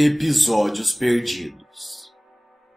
Episódios perdidos.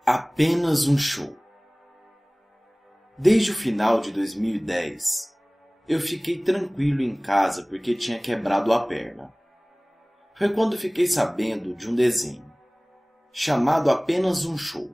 Apenas um show. Desde o final de 2010, eu fiquei tranquilo em casa porque tinha quebrado a perna. Foi quando fiquei sabendo de um desenho chamado Apenas um Show.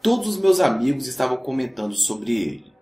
Todos os meus amigos estavam comentando sobre ele.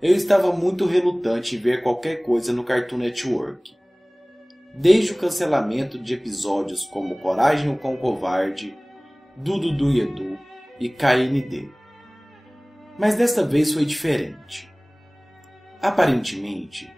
Eu estava muito relutante em ver qualquer coisa no Cartoon Network desde o cancelamento de episódios como Coragem o Covarde, Dudu do Edu e KND. Mas desta vez foi diferente. Aparentemente,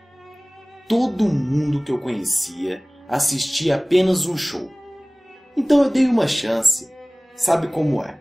todo mundo que eu conhecia assistia apenas um show. Então eu dei uma chance, sabe como é.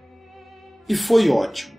E foi ótimo.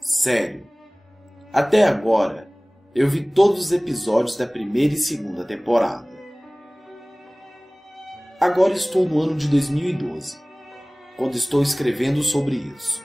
Sério. Até agora, eu vi todos os episódios da primeira e segunda temporada. Agora estou no ano de 2012, quando estou escrevendo sobre isso.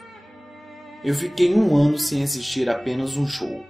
Eu fiquei um ano sem assistir apenas um show.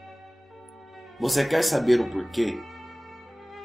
Você quer saber o porquê?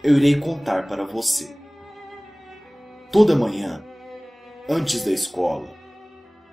Eu irei contar para você. Toda manhã, antes da escola,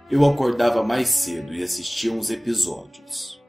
eu acordava mais cedo e assistia uns episódios.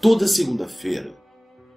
Toda segunda-feira,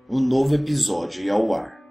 um novo episódio ia ao ar.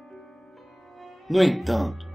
No entanto,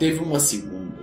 teve uma segunda,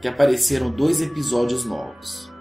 que apareceram dois episódios novos.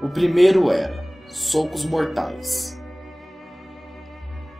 O primeiro era Socos Mortais.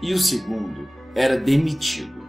E o segundo era Demitido.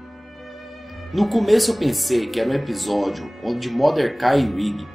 No começo eu pensei que era um episódio onde Mordecai e Rigby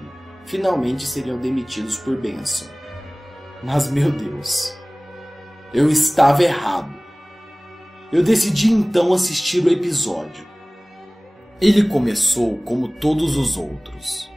finalmente seriam demitidos por Benson. Mas meu Deus, eu estava errado. Eu decidi então assistir o episódio. Ele começou como todos os outros,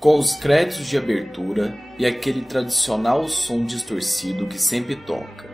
com os créditos de abertura e aquele tradicional som distorcido que sempre toca.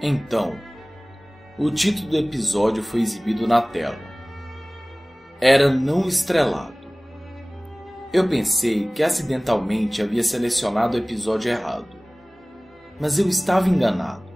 Então, o título do episódio foi exibido na tela. Era não estrelado. Eu pensei que acidentalmente havia selecionado o episódio errado, mas eu estava enganado.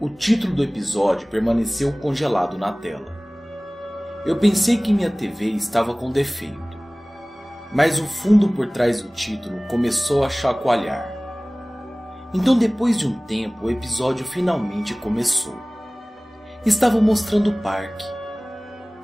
O título do episódio permaneceu congelado na tela. Eu pensei que minha TV estava com defeito, mas o fundo por trás do título começou a chacoalhar. Então, depois de um tempo, o episódio finalmente começou. Estava mostrando o parque.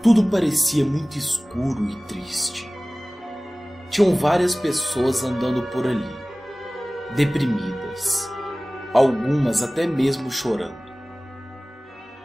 Tudo parecia muito escuro e triste. Tinham várias pessoas andando por ali, deprimidas, algumas até mesmo chorando.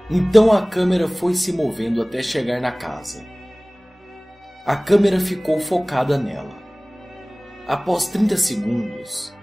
Então a câmera foi se movendo até chegar na casa. A câmera ficou focada nela. Após 30 segundos,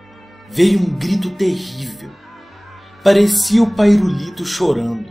veio um grito terrível. Parecia o Pairulito chorando,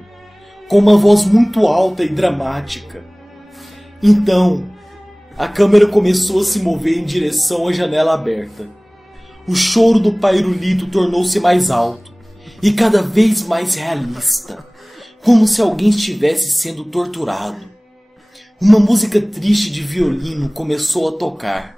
com uma voz muito alta e dramática. Então, a câmera começou a se mover em direção à janela aberta. O choro do Pairulito tornou-se mais alto e cada vez mais realista como se alguém estivesse sendo torturado. Uma música triste de violino começou a tocar,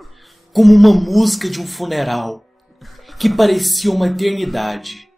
como uma música de um funeral, que parecia uma eternidade,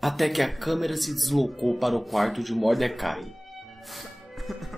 até que a câmera se deslocou para o quarto de Mordecai.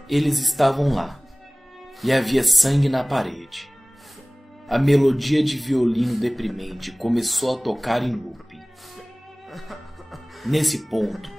Eles estavam lá, e havia sangue na parede. A melodia de violino deprimente começou a tocar em looping. Nesse ponto,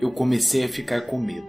eu comecei a ficar com medo.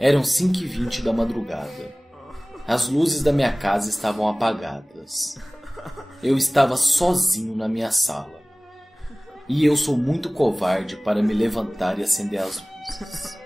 Eram 5 e 20 da madrugada. As luzes da minha casa estavam apagadas. Eu estava sozinho na minha sala. E eu sou muito covarde para me levantar e acender as luzes.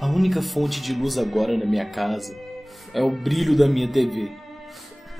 A única fonte de luz agora na minha casa é o brilho da minha TV,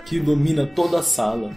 que ilumina toda a sala.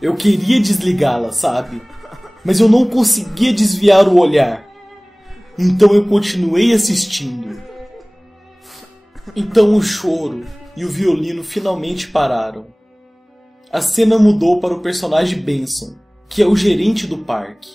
Eu queria desligá-la, sabe? Mas eu não conseguia desviar o olhar. Então eu continuei assistindo. Então o choro e o violino finalmente pararam. A cena mudou para o personagem Benson, que é o gerente do parque.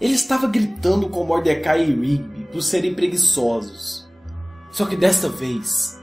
Ele estava gritando com Mordecai e Rigby por serem preguiçosos. Só que desta vez,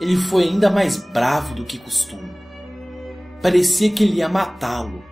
ele foi ainda mais bravo do que costume. Parecia que ele ia matá-lo.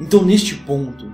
Então, neste ponto,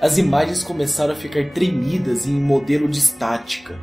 as imagens começaram a ficar tremidas em modelo de estática.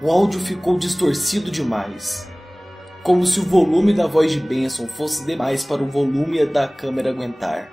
O áudio ficou distorcido demais, como se o volume da voz de Benson fosse demais para o volume da câmera aguentar.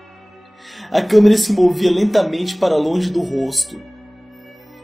A câmera se movia lentamente para longe do rosto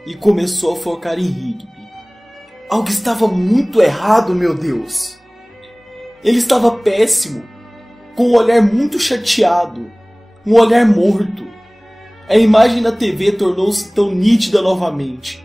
e começou a focar em Rigby. Algo estava muito errado, meu Deus! Ele estava péssimo, com um olhar muito chateado, um olhar morto. A imagem na TV tornou-se tão nítida novamente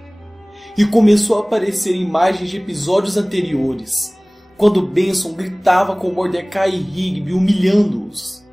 e começou a aparecer imagens de episódios anteriores quando Benson gritava com Mordecai e Rigby humilhando-os.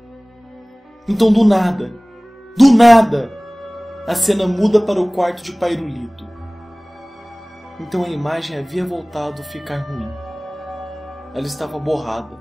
Então do nada, do nada, a cena muda para o quarto de Pairulito. Então a imagem havia voltado a ficar ruim. Ela estava borrada.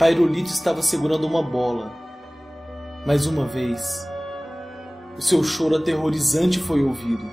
Pairulito estava segurando uma bola. Mais uma vez, o seu choro aterrorizante foi ouvido.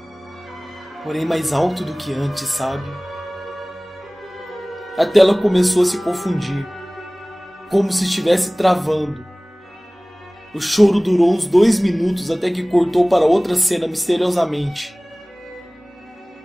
Porém mais alto do que antes, sabe? A tela começou a se confundir, como se estivesse travando. O choro durou uns dois minutos até que cortou para outra cena misteriosamente.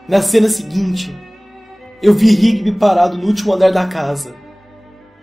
Na cena seguinte, eu vi Rigby parado no último andar da casa.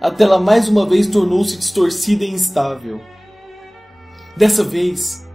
A tela mais uma vez tornou-se distorcida e instável. Dessa vez,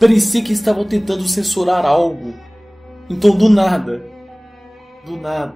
parecia que estavam tentando censurar algo. Então, do nada, do nada,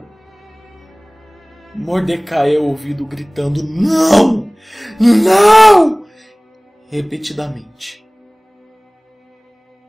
Mordecai é ouvido gritando: Não! Não! repetidamente.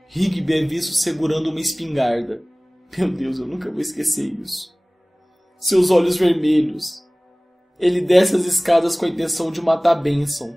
Rigby é visto segurando uma espingarda. Meu Deus, eu nunca vou esquecer isso. Seus olhos vermelhos. Ele desce as escadas com a intenção de matar Benson.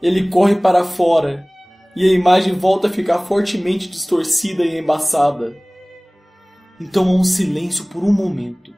Ele corre para fora e a imagem volta a ficar fortemente distorcida e embaçada. Então há um silêncio por um momento.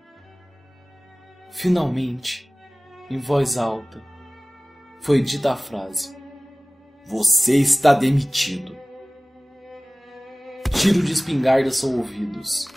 Finalmente, em voz alta, foi dita a frase: Você está demitido. Tiro de espingarda são ouvidos,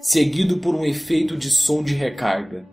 seguido por um efeito de som de recarga.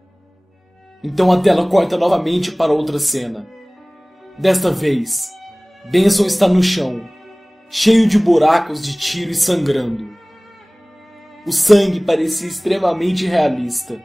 Então a tela corta novamente para outra cena. Desta vez, Benson está no chão, cheio de buracos de tiro e sangrando. O sangue parecia extremamente realista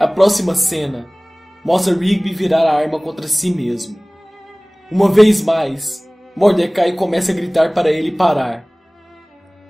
a próxima cena mostra Rigby virar a arma contra si mesmo. Uma vez mais, Mordecai começa a gritar para ele parar.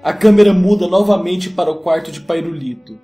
A câmera muda novamente para o quarto de Pairulito.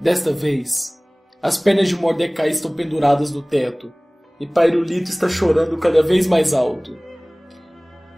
Desta vez, as pernas de Mordecai estão penduradas no teto e Pairulito está chorando cada vez mais alto.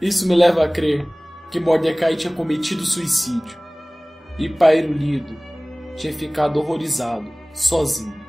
Isso me leva a crer que Mordecai tinha cometido suicídio e Pairulito tinha ficado horrorizado, sozinho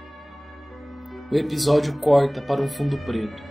o episódio corta para um fundo preto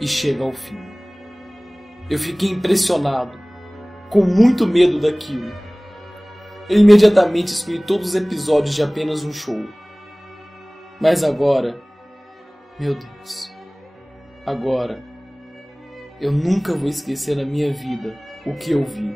e chega ao fim. Eu fiquei impressionado, com muito medo daquilo. Eu imediatamente excluí todos os episódios de apenas um show. Mas agora, meu Deus, agora, eu nunca vou esquecer na minha vida o que eu vi.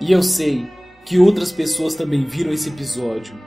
E eu sei que outras pessoas também viram esse episódio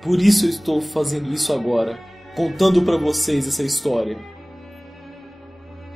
por isso eu estou fazendo isso agora, contando para vocês essa história.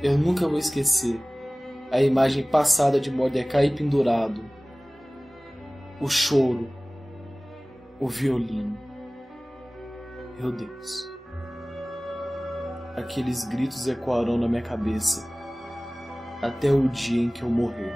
Eu nunca vou esquecer a imagem passada de Mordecai pendurado, o choro, o violino. Meu Deus. Aqueles gritos ecoarão na minha cabeça até o dia em que eu morrer.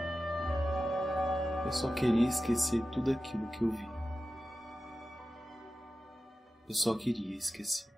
Eu só queria esquecer tudo aquilo que eu vi. Eu só queria esquecer.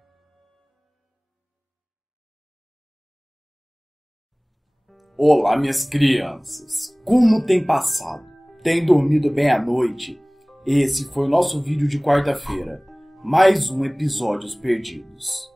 Olá, minhas crianças! Como tem passado? Tem dormido bem à noite? Esse foi o nosso vídeo de quarta-feira. Mais um Episódios Perdidos.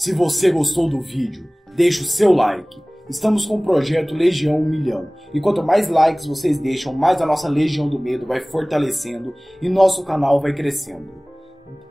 Se você gostou do vídeo, deixe o seu like. Estamos com o projeto Legião 1 Milhão. E quanto mais likes vocês deixam, mais a nossa Legião do Medo vai fortalecendo e nosso canal vai crescendo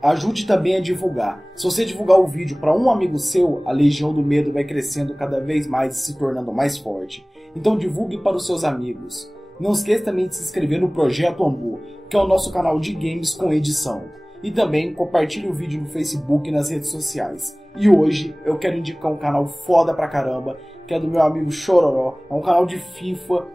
ajude também a divulgar. Se você divulgar o vídeo para um amigo seu, a Legião do Medo vai crescendo cada vez mais e se tornando mais forte. Então divulgue para os seus amigos. Não esqueça também de se inscrever no Projeto Ambu, que é o nosso canal de games com edição. E também compartilhe o vídeo no Facebook e nas redes sociais. E hoje eu quero indicar um canal foda pra caramba, que é do meu amigo Chororó. É um canal de FIFA,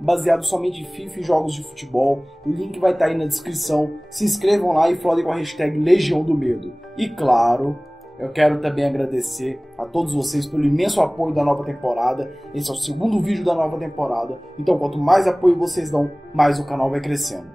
baseado somente em FIFA e jogos de futebol. O link vai estar aí na descrição. Se inscrevam lá e flodem com a hashtag Legião do Medo. E claro, eu quero também agradecer a todos vocês pelo imenso apoio da nova temporada. Esse é o segundo vídeo da nova temporada. Então, quanto mais apoio vocês dão, mais o canal vai crescendo.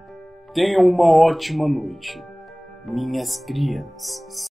Tenham uma ótima noite, minhas crianças.